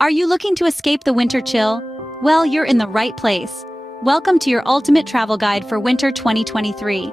Are you looking to escape the winter chill? Well, you're in the right place. Welcome to your ultimate travel guide for winter 2023.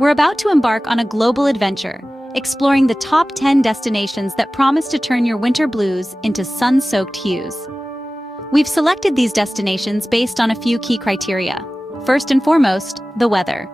We're about to embark on a global adventure, exploring the top 10 destinations that promise to turn your winter blues into sun-soaked hues. We've selected these destinations based on a few key criteria. First and foremost, the weather.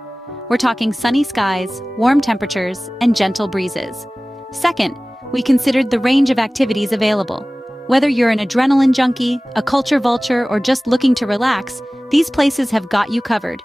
We're talking sunny skies, warm temperatures, and gentle breezes. Second, we considered the range of activities available. Whether you're an adrenaline junkie, a culture vulture, or just looking to relax, these places have got you covered.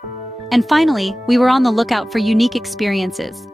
And finally, we were on the lookout for unique experiences.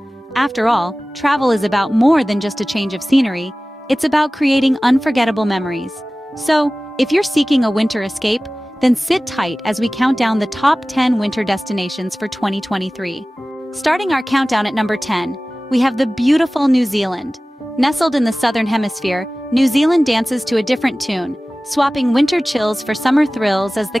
After all, travel is about more than just a change of scenery, it's about creating unforgettable memories. So, if you're seeking a winter escape, then sit tight as we count down the top 10 winter destinations for 2023. Starting our countdown at number 10, we have the beautiful New Zealand. Nestled in the southern hemisphere, New Zealand dances to a different tune, swapping winter chills for summer thrills as the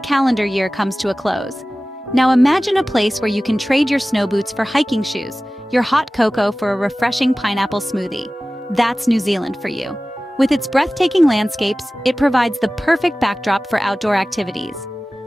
calendar year comes to a close. Now imagine a place where you can trade your snow boots for hiking shoes, your hot cocoa for a refreshing pineapple smoothie. That's New Zealand for you. With its breathtaking landscapes, it provides the perfect backdrop for outdoor activities.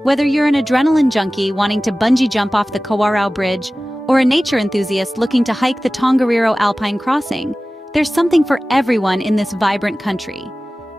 Whether you're an adrenaline junkie wanting to bungee jump off the Kawarau Bridge, or a nature enthusiast looking to hike the Tongariro Alpine Crossing, there's something for everyone in this vibrant country.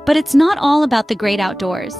But it's not all about the great outdoors.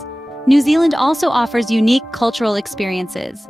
New Zealand also offers unique cultural experiences.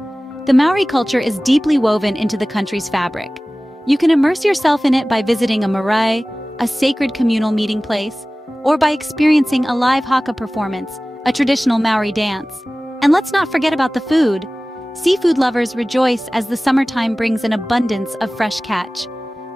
The Maori culture is deeply woven into the country's fabric. You can immerse yourself in it by visiting a marae, a sacred communal meeting place, or by experiencing a live haka performance, a traditional Maori dance. And let's not forget about the food. Seafood lovers rejoice as the summertime brings an abundance of fresh catch.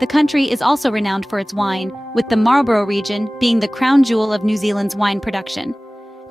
The country is also renowned for its wine, with the Marlborough region being the crown jewel of New Zealand's wine production.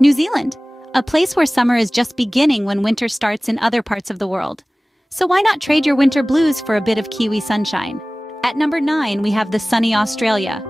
New Zealand, a place where summer is just beginning when winter starts in other parts of the world. So why not trade your winter blues for a bit of Kiwi sunshine? At number 9, we have the sunny Australia.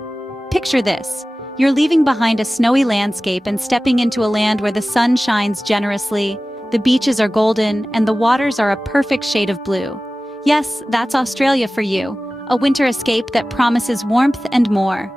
Picture this. You're leaving behind a snowy landscape and stepping into a land where the sun shines generously, the beaches are golden, and the waters are a perfect shade of blue. Yes, that's Australia for you, a winter escape that promises warmth and more.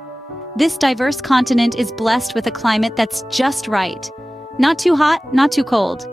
This diverse continent is blessed with a climate that's just right, not too hot, not too cold.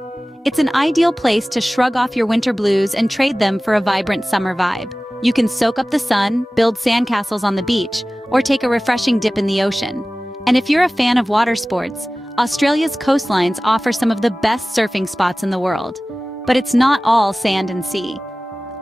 It's an ideal place to shrug off your winter blues and trade them for a vibrant summer vibe. You can soak up the sun, build sandcastles on the beach, or take a refreshing dip in the ocean. And if you're a fan of water sports, Australia's coastlines offer some of the best surfing spots in the world. But it's not all sand and sea.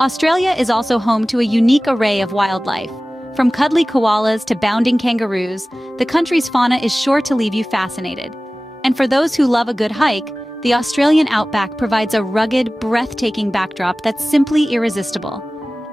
Australia is also home to a unique array of wildlife. From cuddly koalas to bounding kangaroos, the country's fauna is sure to leave you fascinated. And for those who love a good hike, the Australian outback provides a rugged, breathtaking backdrop that's simply irresistible.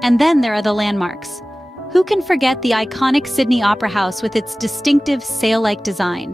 And then there are the landmarks. Who can forget the iconic Sydney Opera House with its distinctive sail-like design?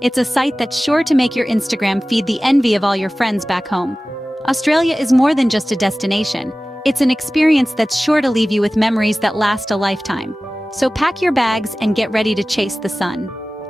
It's a sight that's sure to make your Instagram feed the envy of all your friends back home. Australia is more than just a destination. It's an experience that's sure to leave you with memories that last a lifetime. So pack your bags and get ready to chase the sun.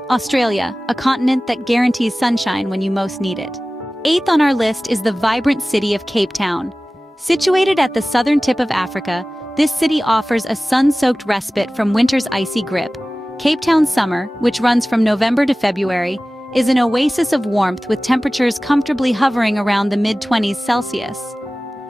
Australia, a continent that guarantees sunshine when you most need it. Eighth on our list is the vibrant city of Cape Town. Situated at the southern tip of Africa, this city offers a sun-soaked respite from winter's icy grip. Cape Town summer, which runs from November to February, is an oasis of warmth with temperatures comfortably hovering around the mid-20s Celsius.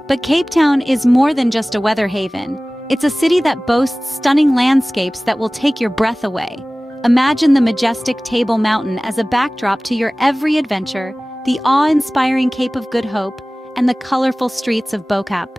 But Cape Town is more than just a weather haven. It's a city that boasts stunning landscapes that will take your breath away. Imagine the majestic Table Mountain as a backdrop to your every adventure, the awe-inspiring Cape of Good Hope, and the colorful streets of Bo-Kaap.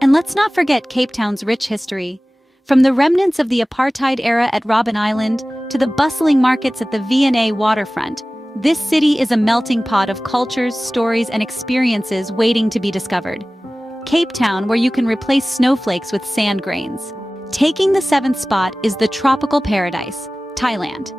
And let's not forget Cape Town's rich history. From the remnants of the apartheid era at Robben Island to the bustling markets at the V&A waterfront, this city is a melting pot of cultures, stories, and experiences waiting to be discovered. Cape Town, where you can replace snowflakes with sand grains. Taking the seventh spot is the tropical paradise, Thailand.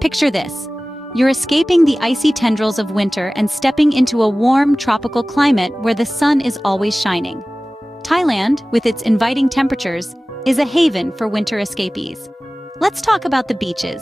Picture this. You're escaping the icy tendrils of winter and stepping into a warm, tropical climate where the sun is always shining. Thailand, with its inviting temperatures, is a haven for winter escapees. Let's talk about the beaches.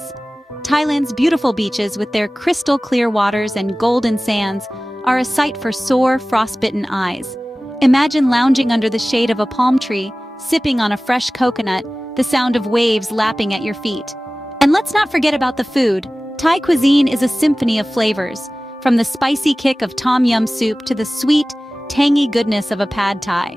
Thailand's beautiful beaches with their crystal clear waters and golden sands are a sight for sore, frostbitten eyes. Imagine lounging under the shade of a palm tree, sipping on a fresh coconut, the sound of waves lapping at your feet. And let's not forget about the food. Thai cuisine is a symphony of flavors, from the spicy kick of tom yum soup to the sweet, tangy goodness of a pad thai.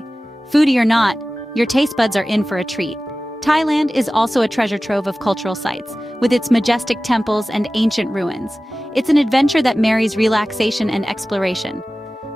Foodie or not, your taste buds are in for a treat. Thailand is also a treasure trove of cultural sites, with its majestic temples and ancient ruins. It's an adventure that marries relaxation and exploration.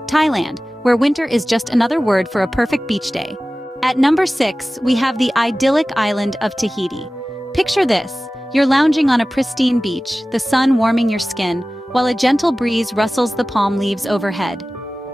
Thailand, where winter is just another word for a perfect beach day. At number 6, we have the idyllic island of Tahiti. Picture this, you're lounging on a pristine beach, the sun warming your skin, while a gentle breeze rustles the palm leaves overhead.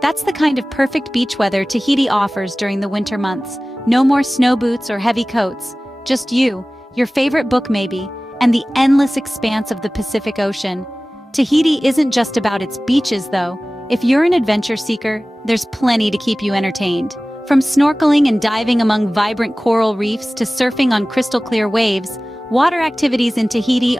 That's the kind of perfect beach weather Tahiti offers during the winter months. No more snow boots or heavy coats. Just you, your favorite book maybe, and the endless expanse of the Pacific Ocean. Tahiti isn't just about its beaches though. If you're an adventure seeker, there's plenty to keep you entertained. From snorkeling and diving among vibrant coral reefs to surfing on crystal clear waves, water activities in Tahiti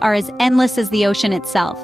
are as endless as the ocean itself.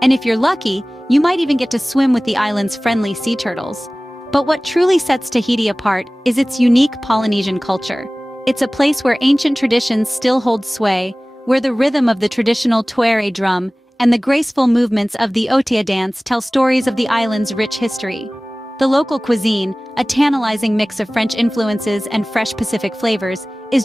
And if you're lucky, you might even get to swim with the island's friendly sea turtles. But what truly sets Tahiti apart is its unique Polynesian culture. It's a place where ancient traditions still hold sway, where the rhythm of the traditional to'ere drum and the graceful movements of the otea dance tell stories of the island's rich history. The local cuisine, a tantalizing mix of French influences and fresh Pacific flavors, is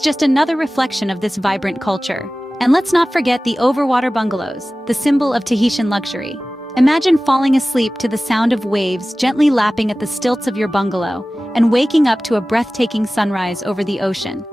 just another reflection of this vibrant culture. And let's not forget the overwater bungalows, the symbol of Tahitian luxury. Imagine falling asleep to the sound of waves gently lapping at the stilts of your bungalow and waking up to a breathtaking sunrise over the ocean.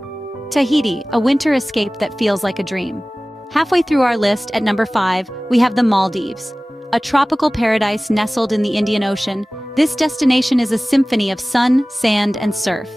Tahiti, a winter escape that feels like a dream. Halfway through our list, at number 5, we have the Maldives. A tropical paradise nestled in the Indian Ocean, this destination is a symphony of sun, sand, and surf.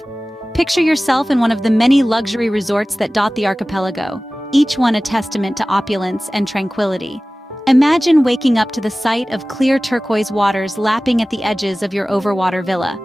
Picture yourself in one of the many luxury resorts that dot the archipelago, each one a testament to opulence and tranquility. Imagine waking up to the sight of clear turquoise waters lapping at the edges of your overwater villa.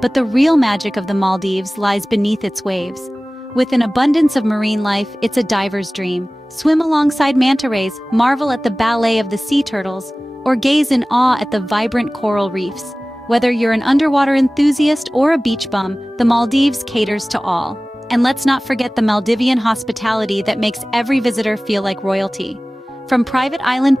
But the real magic of the Maldives lies beneath its waves. With an abundance of marine life, it's a diver's dream. Swim alongside manta rays, marvel at the ballet of the sea turtles, or gaze in awe at the vibrant coral reefs. Whether you're an underwater enthusiast or a beach bum, the Maldives caters to all. And let's not forget the Maldivian hospitality that makes every visitor feel like royalty. From private island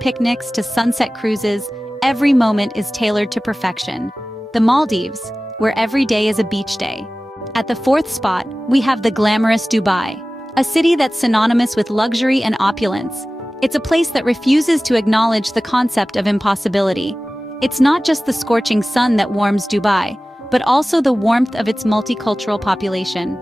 picnics to sunset cruises, every moment is tailored to perfection. The Maldives, where every day is a beach day. At the fourth spot, we have the glamorous Dubai, a city that's synonymous with luxury and opulence. It's a place that refuses to acknowledge the concept of impossibility. It's not just the scorching sun that warms Dubai, but also the warmth of its multicultural population.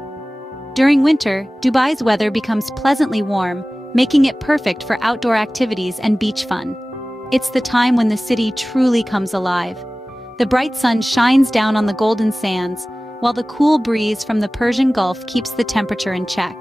During winter, Dubai's weather becomes pleasantly warm, making it perfect for outdoor activities and beach fun. It's the time when the city truly comes alive. The bright sun shines down on the golden sands, while the cool breeze from the Persian Gulf keeps the temperature in check.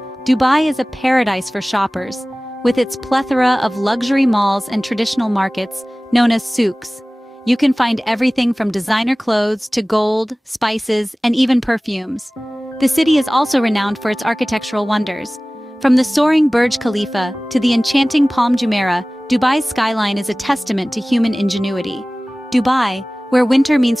Dubai is a paradise for shoppers, with its plethora of luxury malls and traditional markets known as souks. You can find everything from designer clothes to gold, spices, and even perfumes. The city is also renowned for its architectural wonders. From the soaring Burj Khalifa to the enchanting Palm Jumeirah, Dubai's skyline is a testament to human ingenuity. Dubai, where winter means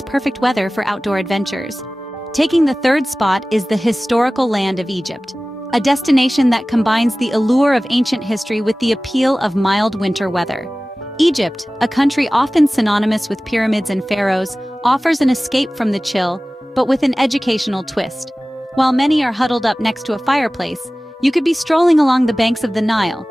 perfect weather for outdoor adventures. Taking the third spot is the historical land of Egypt, a destination that combines the allure of ancient history with the appeal of mild winter weather. Egypt, a country often synonymous with pyramids and pharaohs, offers an escape from the chill, but with an educational twist. While many are huddled up next to a fireplace, you could be strolling along the banks of the Nile,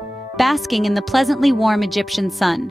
basking in the pleasantly warm Egyptian sun.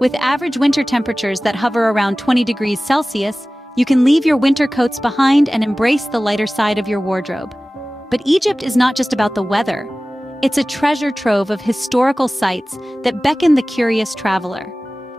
With average winter temperatures that hover around 20 degrees Celsius, you can leave your winter coats behind and embrace the lighter side of your wardrobe. But Egypt is not just about the weather. It's a treasure trove of historical sites that beckon the curious traveler.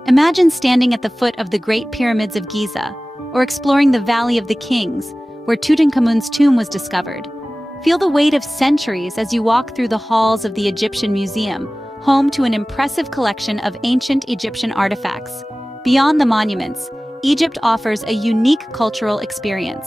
Imagine standing at the foot of the Great Pyramids of Giza, or exploring the Valley of the Kings, where Tutankhamun's tomb was discovered. Feel the weight of centuries as you walk through the halls of the Egyptian Museum, home to an impressive collection of ancient Egyptian artifacts. Beyond the monuments, Egypt offers a unique cultural experience.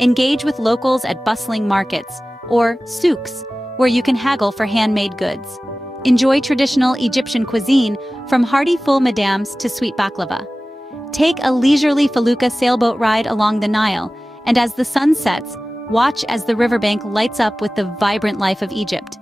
Engage with locals at bustling markets, or souks, where you can haggle for handmade goods. Enjoy traditional Egyptian cuisine from hearty ful medames to sweet baklava. Take a leisurely felucca sailboat ride along the Nile, and as the sun sets, watch as the riverbank lights up with the vibrant life of Egypt.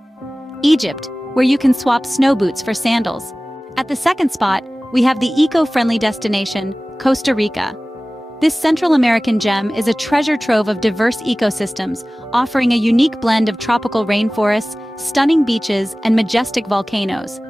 Egypt, where you can swap snow boots for sandals. At the second spot, we have the eco-friendly destination, Costa Rica. This Central American gem is a treasure trove of diverse ecosystems, offering a unique blend of tropical rainforests, stunning beaches, and majestic volcanoes.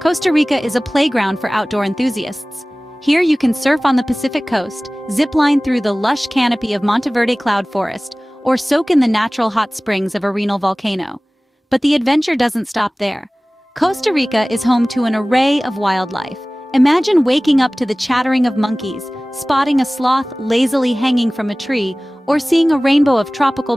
Costa Rica is a playground for outdoor enthusiasts. Here you can surf on the Pacific coast, zipline through the lush canopy of Monteverde cloud forest, or soak in the natural hot springs of Arenal volcano. But the adventure doesn't stop there. Costa Rica is home to an array of wildlife. Imagine waking up to the chattering of monkeys, spotting a sloth lazily hanging from a tree, or seeing a rainbow of tropical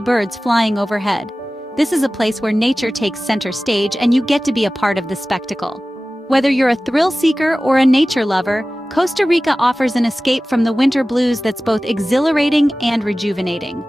birds flying overhead. This is a place where nature takes center stage and you get to be a part of the spectacle. Whether you're a thrill seeker or a nature lover, Costa Rica offers an escape from the winter blues that's both exhilarating and rejuvenating.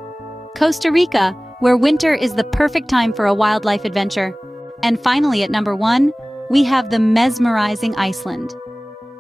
Costa Rica, where winter is the perfect time for a wildlife adventure. And finally, at number one, we have the mesmerizing Iceland.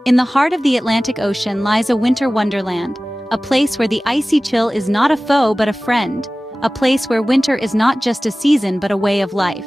In the heart of the Atlantic Ocean lies a winter wonderland, a place where the icy chill is not a foe but a friend, a place where winter is not just a season but a way of life.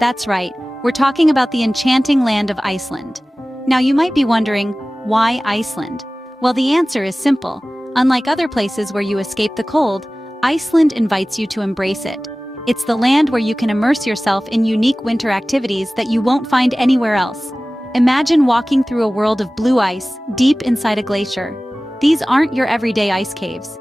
That's right, we're talking about the enchanting land of Iceland. Now you might be wondering, why Iceland? Well, the answer is simple. Unlike other places where you escape the cold, Iceland invites you to embrace it. It's the land where you can immerse yourself in unique winter activities that you won't find anywhere else. Imagine walking through a world of blue ice, deep inside a glacier. These aren't your everyday ice caves.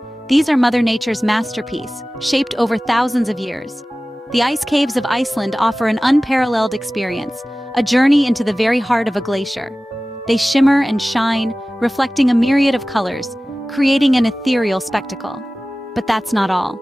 These are Mother Nature's masterpiece, shaped over thousands of years. The ice caves of Iceland offer an unparalleled experience, a journey into the very heart of a glacier. They shimmer and shine, reflecting a myriad of colors, creating an ethereal spectacle. But that's not all.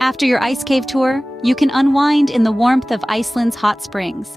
After your ice cave tour, you can unwind in the warmth of Iceland's hot springs.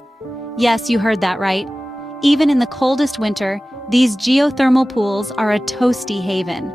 Yes, you heard that right. Even in the coldest winter, these geothermal pools are a toasty haven.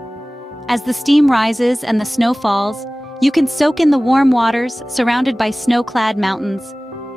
As the steam rises and the snow falls, you can soak in the warm waters surrounded by snow-clad mountains.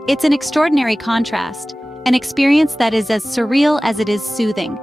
It's an extraordinary contrast, an experience that is as surreal as it is soothing.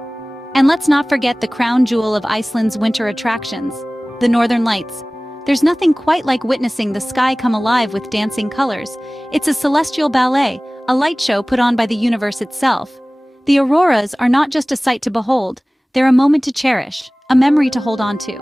And let's not forget the crown jewel of Iceland's winter attractions, the Northern Lights. There's nothing quite like witnessing the sky come alive with dancing colors. It's a celestial ballet, a light show put on by the universe itself. The auroras are not just a sight to behold, they're a moment to cherish, a memory to hold on to.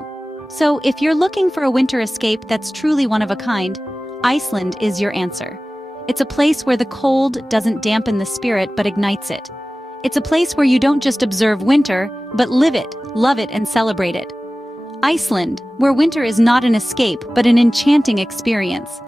So if you're looking for a winter escape that's truly one of a kind, Iceland is your answer. It's a place where the cold doesn't dampen the spirit but ignites it. It's a place where you don't just observe winter, but live it, love it, and celebrate it. Iceland, where winter is not an escape but an enchanting experience.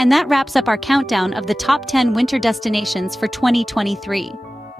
And that wraps up our countdown of the top 10 winter destinations for 2023.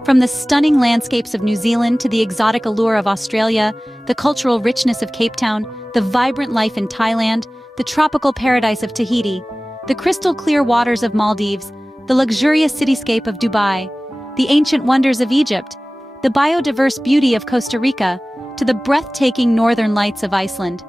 From the stunning landscapes of New Zealand to the exotic allure of Australia, the cultural richness of Cape Town, the vibrant life in Thailand, the tropical paradise of Tahiti, the crystal clear waters of Maldives, the luxurious cityscape of Dubai, the ancient wonders of Egypt, the biodiverse beauty of Costa Rica, to the breathtaking northern lights of Iceland.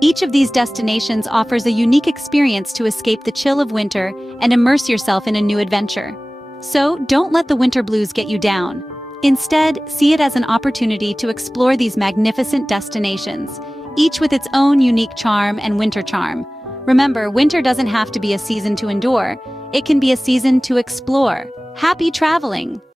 Each of these destinations offers a unique experience to escape the chill of winter and immerse yourself in a new adventure. So don't let the winter blues get you down. Instead, see it as an opportunity to explore these magnificent destinations, each with its own unique charm and winter charm. Remember, winter doesn't have to be a season to endure. It can be a season to explore. Happy traveling!